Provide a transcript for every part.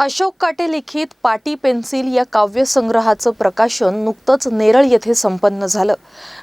अशोक काटे लिखित पाटी पेन्सिल या काव्यसंग्रहाचं प्रकाशन नुकतंच नेरळ येथे संपन्न झालं.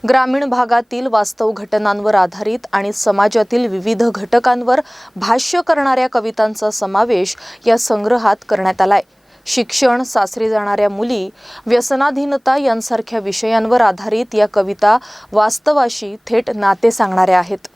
ग्रामीण भागातील वास्तव घटनांवर आधारित आणि समाजातील विविध घटकांवर भाष्य करणाऱ्या कवितांचा समावेश या संग्रहात करण्यात आलाय. शिक्षण सासरी जाणाऱ्या मुली व्यसनाधीनता यांसारख्या विषयांवर आधारित या कविता वास्तवाशी थेट नाते सांगणाऱ्या आहेत.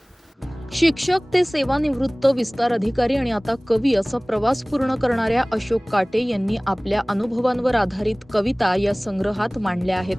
शिक्षक ते सेवानिवृत्त विस्तार अधिकारी आणि आता कवी असा प्रवास पूर्ण करणाऱ्या अशोक काटे यांनी आपल्या अनुभवांवर आधारित कविता या संग्रहात मांडल्या आहेत.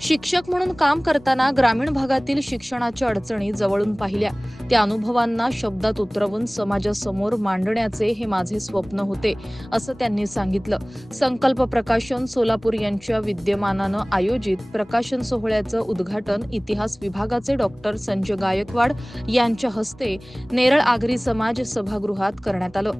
शिक्षक म्हणून काम करताना ग्रामीण भागातील शिक्षणाच्या अडचणी जवळून पाहिल्या. त्या अनुभवांना शब्दात उतरवून समाजासमोर मांडण्याचे हे माझे स्वप्न होते असं त्यांनी सांगितलं. संकल्प प्रकाशन सोलापूर यांच्या विद्यमानानं आयोजित प्रकाशन सोहळ्याचं उद्घाटन इतिहास विभागाचे डॉक्टर संजय गायकवाड यांच्या हस्ते नेरळ आगरी समाज सभागृहात करण्यात आलं.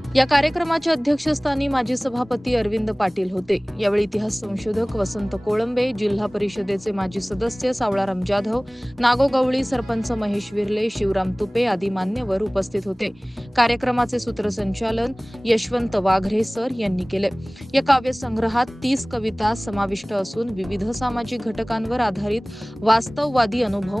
या कार्यक्रमाच्या अध्यक्षस्थानी माजी सभापती अरविंद पाटील होते. यावेळी इतिहास संशोधक वसंत कोळंबे जिल्हा परिषदेचे माजी सदस्य सावळाराम जाधव नागोगवळी सरपंच महेश विर्ले शिवराम तुपे आदी मान्यवर उपस्थित होते. कार्यक्रमाचे सूत्रसंचालन यशवंत वाघरे सर यांनी केले. या काव्यसंग्रहात तीस कविता समाविष्ट असून विविध सामाजिक घटकांवर आधारित वास्तववादी अनुभव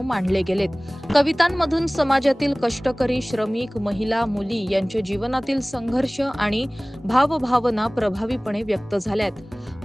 मांडले गेलेत. कवितांमधून समाजातील कष्टकरी श्रमिक महिला मुली यांच्या जीवनातील संघर्ष आणि भावभावना प्रभावीपणे व्यक्त झाल्यात.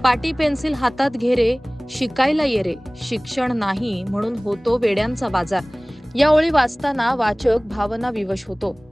पाटी पेन्सिल हातात घे रे शिकायला ये रे शिक्षण नाही म्हणून होतो वेड्यांचा बाजार. या ओळी वाचताना वाचक भावना विवश होतो.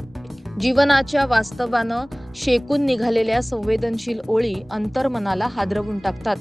जीवनाच्या वास्तवानं शेकून निघालेल्या संवेदनशील ओळी अंतर्मनाला हादरवून टाकतात.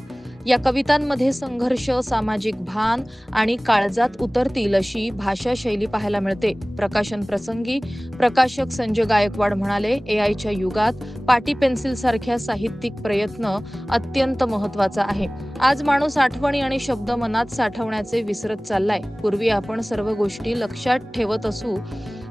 या कवितांमध्ये संघर्ष सामाजिक भान आणि काळजात उतरतील अशी भाषा शैली पाहायला मिळते. प्रकाशन प्रसंगी प्रकाशक संजय गायकवाड म्हणाले ए आयच्या युगात पाटी पेन्सिल सारख्या साहित्यिक प्रयत्न अत्यंत महत्त्वाचा आहे. आज माणूस आठवणी आणि शब्द मनात साठवण्याचे विसरत चाललाय. पूर्वी आपण सर्व गोष्टी लक्षात ठेवत असू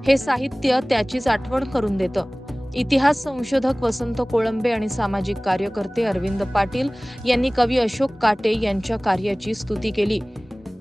हे साहित्य त्याचीच आठवण करून देतं. इतिहास संशोधक वसंत कोळंबे आणि सामाजिक कार्यकर्ते अरविंद पाटील यांनी कवी अशोक काटे यांच्या कार्याची स्तुती केली.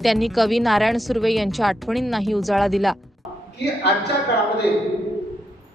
त्यांनी कवी नारायण सुर्वे यांच्या आठवणींनाही उजाळा दिला. की आजच्या काळामध्ये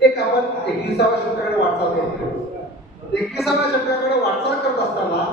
एक आपण एकविसाव्या शतकाकडे वाटचाल करतो एकविसाव्या शतकाकडे वाटचाल करत असताना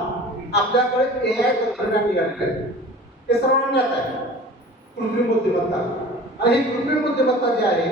आपल्याकडे ए आय तंत्रज्ञान निघालेलं आहे. हे सर्वांना ज्ञात आहे. कृत्रिम बुद्धिमत्ता. आणि ही कृत्रिम बुद्धिमत्ता जी आहे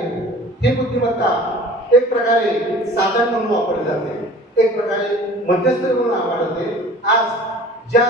ही बुद्धिमत्ता एक प्रकारे साधन म्हणून वापरले जाते. एक प्रकारे मध्यस्थ म्हणून आवडते आज ज्या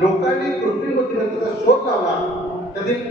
लोकांनी कृत्रिम बुद्धिमत्तेचा शोध लावला त्यातील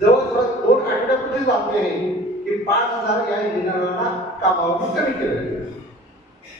जवळजवळ दोन आठवड्यापूर्वीच बातमी आहे की पाच हजार या इंजिनियरांना कामावरून कमी केलं.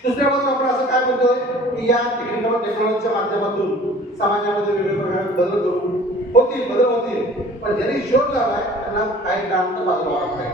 दुसऱ्या बाजूला आपण असं काय म्हणतोय की या टेक्निकल टेक्नॉलॉजीच्या माध्यमातून समाजामध्ये वेगवेगळ्या प्रकारे बदल करून होतील बदल होतील. पण ज्यांनी शोध लावलाय त्यांना काही काळानंतर बाजूला वाटत नाही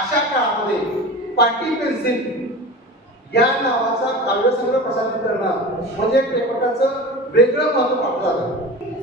अशा काळामध्ये पाटील पेन्सिल या नावाचा काव्यसंग्रह प्रसारित करणं म्हणजे एक वेगळं महत्त्व प्राप्त झालं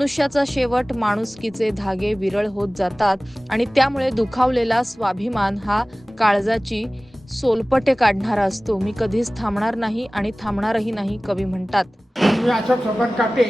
मनुष्याचा शेवट माणुसकीचे धागे विरळ होत जातात आणि त्यामुळे दुखावलेला स्वाभिमान हा काळजाची सोलपटे काढणारा असतो. मी कधीच थांबणार नाही आणि थांबणारही नाही कवी म्हणतात. मी अशोक सोबत काटे.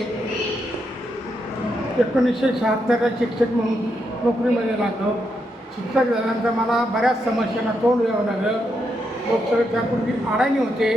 एकोणीसशे शहात्तरला शिक्षक म्हणून नोकरीमध्ये लागलो. शिक्षक झाल्यानंतर मला बऱ्याच समस्यांना तोंड द्यावं लागलं. लोकसभेत त्यापूर्वी अडाणी होते.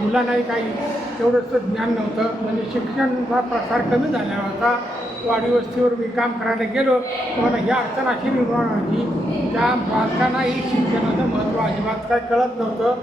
मुलांनाही काही तेवढंसं ज्ञान नव्हतं. म्हणजे शिक्षणाचा प्रसार कमी झाला होता. वाडीवस्तीवर मी काम करायला गेलो. तुम्हाला ही अडचण अशी निर्माण होती त्या बालकांनाही शिक्षणाचं महत्त्व अजिबात काय कळत नव्हतं.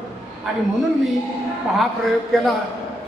आणि म्हणून मी हा प्रयोग केला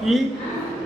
की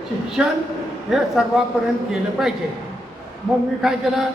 शिक्षण हे सर्वापर्यंत केलं पाहिजे. मग मी काय केलं?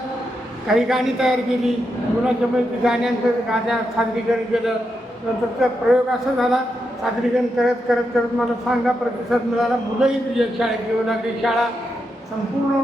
काही गाणी तयार केली. मुलाच्या मैत्री गाण्यांचं गाण्या सादरीकरण केलं. नंतर त्या प्रयोग असा झाला सादरीकरण करत करत करत मला चांगला प्रतिसाद मिळाला. मुलंही तुझ्या शाळेत येऊ लागली. शाळा संपूर्ण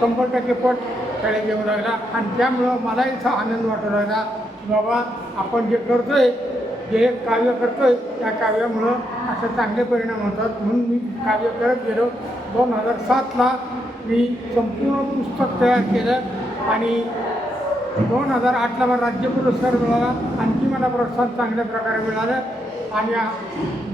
शंभर टक्के पट शाळेत येऊ लागला. आणि त्यामुळं मलाही असा आनंद वाटू लागला की बाबा आपण जे करतोय जे काव्य करतोय त्या काव्यामुळं असे चांगले परिणाम होतात. म्हणून मी काव्य करत गेलो. दोन हजार सातला मी संपूर्ण पुस्तक तयार केलं आणि दोन हजार आठला मला राज्य पुरस्कार मिळाला. आणखी मला प्रोत्साहन चांगल्या प्रकारे मिळालं. आणि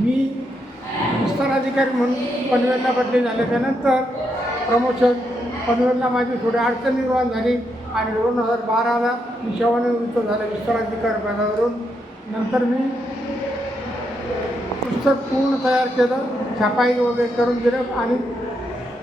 मी विस्तार अधिकारी म्हणून पनवेलला बदली झाल्याच्यानंतर प्रमोशन पनवेलला माझी थोडी अडचण निर्माण झाली आणि दोन हजार बाराला मी सेवानिवृत्त झाले विस्तार अधिकारी पदावरून नंतर मी पुस्तक पूर्ण तयार केलं छापाई वगैरे करून दिलं आणि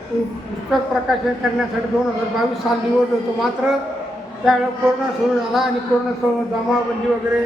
पुस्तक प्रकाशन करण्यासाठी दोन हजार बावीस साल निवड होतो. मात्र त्यावेळेला कोरोना सुरू झाला आणि कोरोना जमावबंदी वगैरे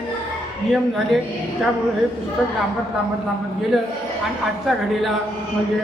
नियम झाले. त्यामुळे हे पुस्तक लांबत लांबत लांबत गेलं. आणि आजच्या घडीला म्हणजे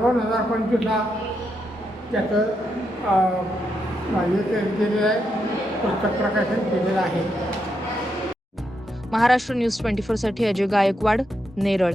दोन हजार पंचवीसला त्याचं हे केलेलं आहे. पुस्तक प्रकाशन केलेलं आहे. महाराष्ट्र न्यूज ट्वेंटी फोरसाठी अजय गायकवाड नेरळ.